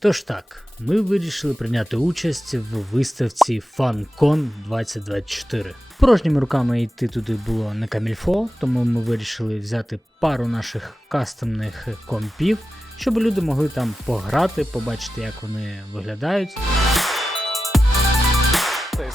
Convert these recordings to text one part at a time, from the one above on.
Тож так, ми вирішили прийняти участь в виставці FunCon 2024. Порожніми руками йти туди було не камільфо, тому ми вирішили взяти пару наших кастомних компів, щоб люди могли там пограти, побачити, як вони виглядають.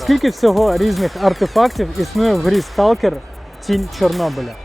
Скільки всього різних артефактів існує в грі Сталкер Тінь Чорнобиля?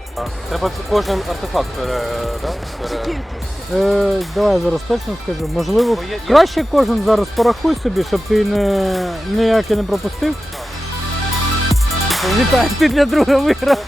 Треба кожен артефакт пере, да? пере... Е, давай я зараз точно скажу. Можливо, Бо є- є- краще кожен зараз порахуй собі, щоб ти не ніяке не пропустив. Вітаю, ти для друга виграв.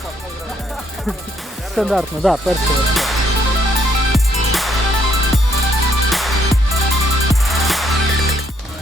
Стандартно, так, да, перший раз.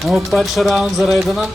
Ну, перший раунд за Рейдена.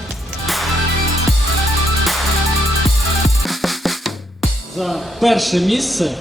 За перше місце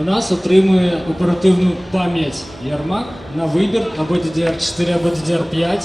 у нас отримує оперативну пам'ять Ярмак на вибір або DDR4, або DDR5.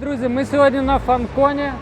Друзі! Ми сьогодні на фанконі.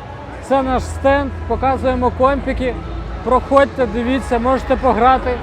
Це наш стенд, показуємо компіки. Проходьте, дивіться, можете пограти.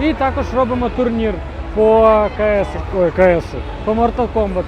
І також робимо турнір по КС, ой, КС, по Mortal Kombat.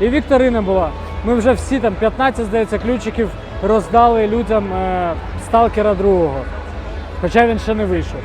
І вікторина була. Ми вже всі там 15, здається, ключиків роздали людям е, сталкера другого. Хоча він ще не вийшов.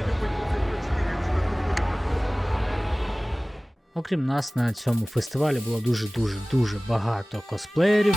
Окрім нас, на цьому фестивалі було дуже дуже дуже багато косплеєрів.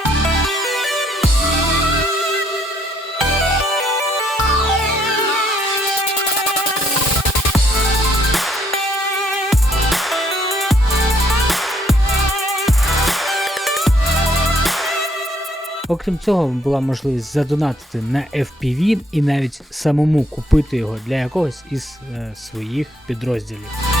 Окрім цього, була можливість задонатити на FPV і навіть самому купити його для якогось із е, своїх підрозділів.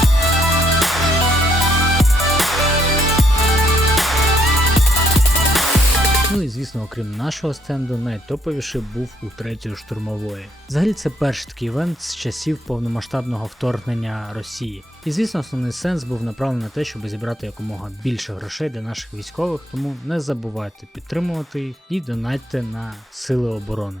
Звісно, окрім нашого стенду, найтоповіший був у третьої штурмової. Взагалі це перший такий івент з часів повномасштабного вторгнення Росії. І звісно, основний сенс був направлений на те, щоб зібрати якомога більше грошей для наших військових, тому не забувайте підтримувати їх і донатьте на сили оборони.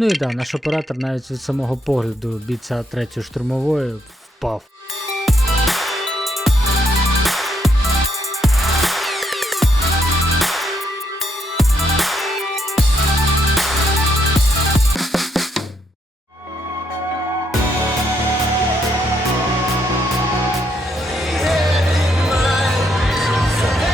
Ну і да, наш оператор навіть від самого погляду бійця третьої штурмової впав.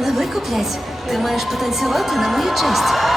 Мене викуплять, ти маєш потанцювати на мою честь.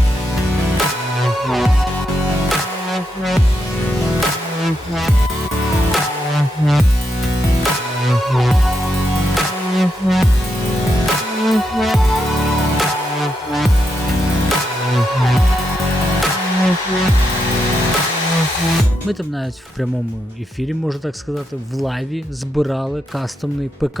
Ми там навіть в прямому ефірі, можна так сказати, в лайві збирали кастомний ПК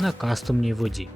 на кастомній воді.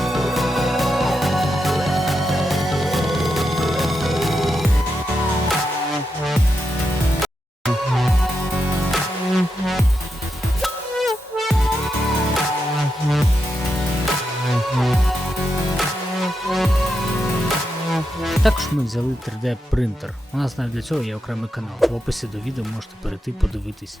Також ми взяли 3D принтер. У нас навіть для цього є окремий канал. В описі до відео можете перейти подивитись.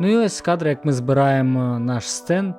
Ну і ось кадри, як ми збираємо наш стенд.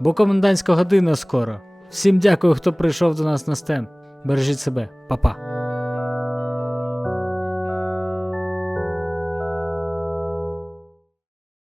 Бо комендантська година скоро. Всім дякую, хто прийшов до нас на стенд. Бережіть себе, Па-па.